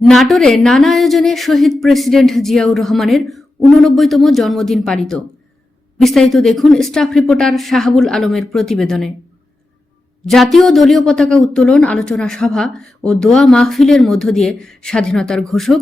নাটোরে নানা আয়োজনে শহীদ প্রেসিডেন্ট জিয়াউর রহমানের উননব্বইতম জন্মদিন পালিত। বিস্তারিত দেখুন স্টাফ রিপোর্টার শাহাবুল আলমের প্রতিবেদনে। জাতীয় দলীয় পতাকা উত্তোলন, আলোচনা সভা ও দোয়া মাহফিলের মধ্য দিয়ে স্বাধীনতার ঘোষক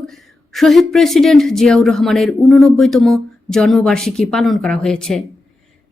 শহীদ প্রেসিডেন্ট জিয়াউর রহমানের উননব্বইতম জন্মবার্ষিকী পালন করা হয়েছে।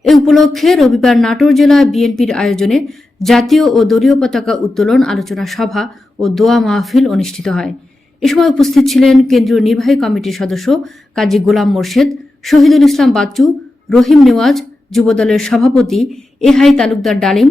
এ উপলক্ষে রবিবার নাটোর জেলা বিএনপির আয়োজনে জাতীয় ও দলীয় পতাকা উত্তোলন, আলোচনা সভা ও দোয়া মাহফিল অনুষ্ঠিত হয়। এ সময় উপস্থিত ছিলেন কেন্দ্রীয় নির্বাহী কমিটির সদস্য কাজী গোলাম মোর্শেদ, শহীদুল ইসলাম বাচ্চু, রহিম নেওয়াজ, যুবদলের সভাপতি এহাই তালুকদার ডালিম,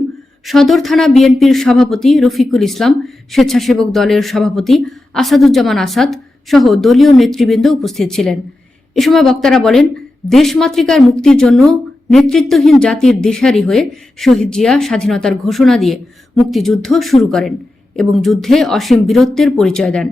সদর থানা বিএনপির সভাপতি রফিকুল ইসলাম, স্বেচ্ছাসেবক দলের সভাপতি আসাদুজ্জামান আসাদ সহ দলীয় নেতৃবৃন্দ উপস্থিত ছিলেন। এ সময় বক্তারা বলেন দেশমাতৃকার মুক্তির জন্য নেতৃত্বহীন জাতির দিশারি হয়ে শহীদ জিয়া স্বাধীনতার ঘোষণা দিয়ে মুক্তিযুদ্ধ শুরু করেন এবং যুদ্ধে অসীম বীরত্বের পরিচয় দেন।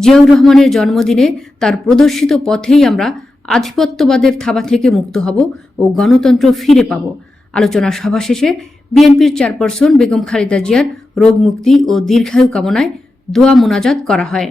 জিয়াউর রহমানের জন্মদিনে তার প্রদর্শিত পথেই আমরা আধিপত্যবাদের থাবা থেকে মুক্ত হব ও গণতন্ত্র ফিরে পাব। আলোচনা সভা শেষে বিএনপির চেয়ারপারসন বেগম খালেদা জিয়ার রোগ মুক্তি ও দীর্ঘায়ু কামনায় দোয়া মোনাজাত করা হয়।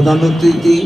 প্রধানমন্ত্রী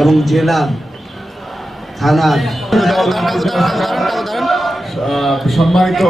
এবং জেলা থানার সম্মানিত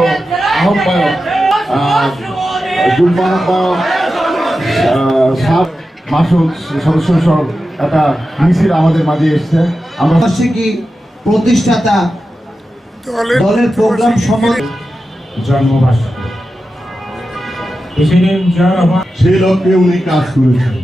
আহ্বায়ক সাব মাসুদ সদস্য সহ একটা মিছিল আমাদের মাঝে এসছে। আমরা বার্ষিকী প্রতিষ্ঠাতা দলের প্রোগ্রাম সম্বন্ধে জন্মবার্ষিকী। প্রেসিডেন্ট সেই লক্ষ্যে উনি কাজ করেছেন।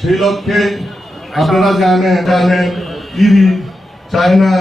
সেই লক্ষ্যে আপনারা জানেন জানেন ইরি চায়না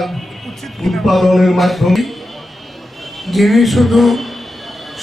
উৎপাদনের মাধ্যমে যিনি শুধু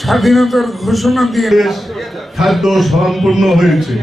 স্বাধীনতার ঘোষণা দিয়ে খাদ্য সম্পূর্ণ হয়েছে।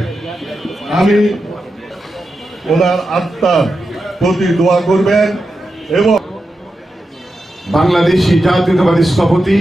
আমি ওনার আত্মার প্রতি দোয়া করবেন এবং বাংলাদেশি জাতীয়তাবাদী স্থপতি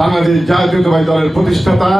বাংলাদেশ জাতীয়তাবাদী দলের প্রতিষ্ঠাতা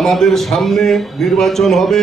আমাদের সামনে নির্বাচন হবে।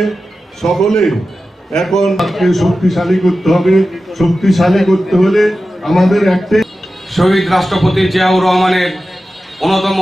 সকলে এখন আজকে শক্তিশালী করতে হবে। শক্তিশালী করতে হলে আমাদের একটাই শহীদ রাষ্ট্রপতি জিয়াউর রহমানের অন্যতম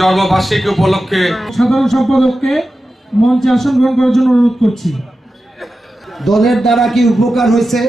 জন্মবার্ষিকী উপলক্ষে সাধারণ সম্পাদককে মঞ্চে আসন গ্রহণ করার জন্য অনুরোধ করছি। দলের দ্বারা কি উপকার হয়েছে?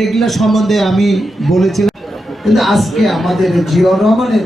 এগুলো সম্বন্ধে আমি বলেছিলাম। কিন্তু আজকে আমাদের জিয়র রহমানের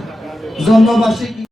জন্মবার্ষিকী